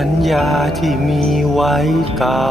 ัญาที่มีไว้เก่า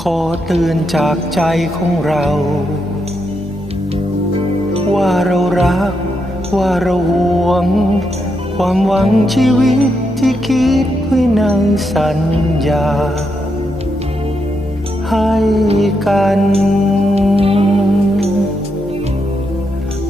ขอเตือนจากใจของเรา ว่าเรารัก ว่าเราห่วง ความหวังชีวิตที่คิดไว้ในสัญญา ให้กัน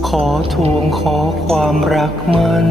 ขอทวงขอความรักมัน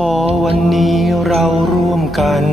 ขอวันนี้เราร่วมกัน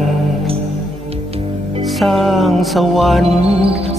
สร้างสวรรค์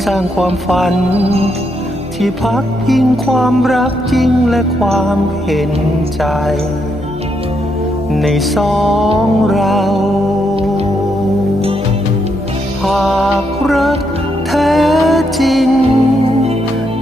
สร้างความฝัน ที่พักพิงความรักจริงและความเห็นใจ ในสองเรา หากรักแท้จริง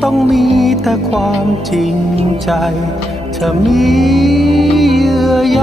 ต้องมีแต่ความจริงใจ ถ้ามีเยื่อใย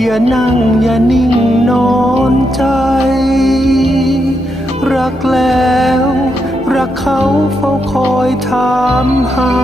อย่านั่งอย่านิ่งนอนใจ รักแล้ว รักเขาเฝ้าคอยถามหา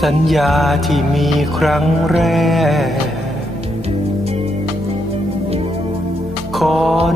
สัญญาที่มีครั้งแรก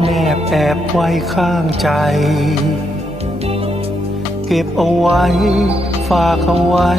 แนบแอบไว้ข้างใจ เก็บเอาไว้ ฝากเอาไว้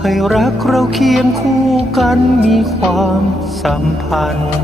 ให้รักเราเคียงคู่กันมีความสัมพันธ์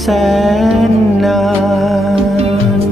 แสนนาน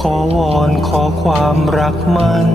ขอวอนขอความรักมัน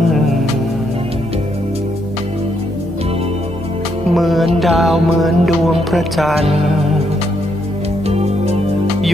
เหมือนดาวเหมือนดวงพระจันทร์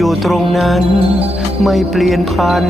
อยู่ตรงนั้นไม่เปลี่ยนพัน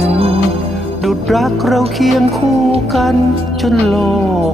ดุดรักเราเคียงคู่กันจนโล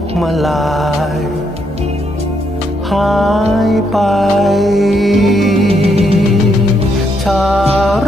กมาลาย หายไป ถ้า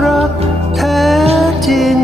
รักแท้จริง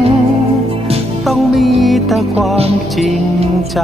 ต้องมีแต่ความจริงใจ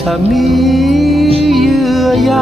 ถ้ามีเยื่อใย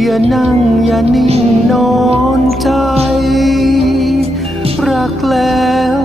อย่านั่งอย่านิ่งนอนใจ แล้ว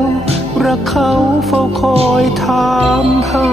รักเขาเฝ้าคอยถามหา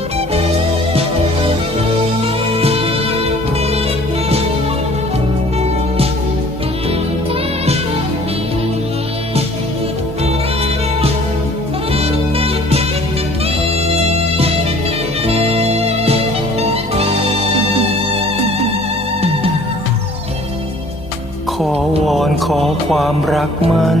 อวอนขอความรักมัน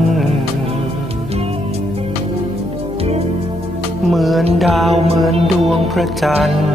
เหมือนดาวเหมือนดวงพระจันทร์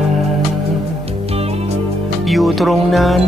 อยู่ตรงนั้น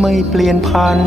ไม่เปลี่ยนพัน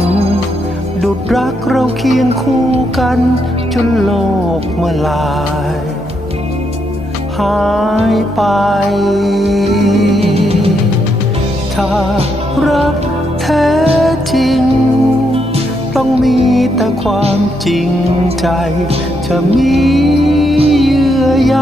ดุดรักเราเคียงคู่กัน จนโลกมาลาย หายไป ถ้ารักแท้ ต้องมีแต่ความจริงใจ จะมีเยื่อใย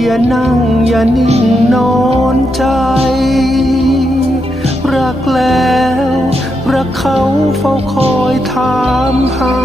อย่านั่งอย่านิ่งนอนใจ รักแล้ว รักเขาเฝ้าคอยถามหา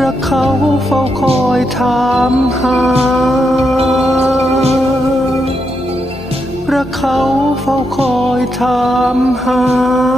รักเขาเฝ้าคอยถามหา เขาเฝ้าคอยถามหา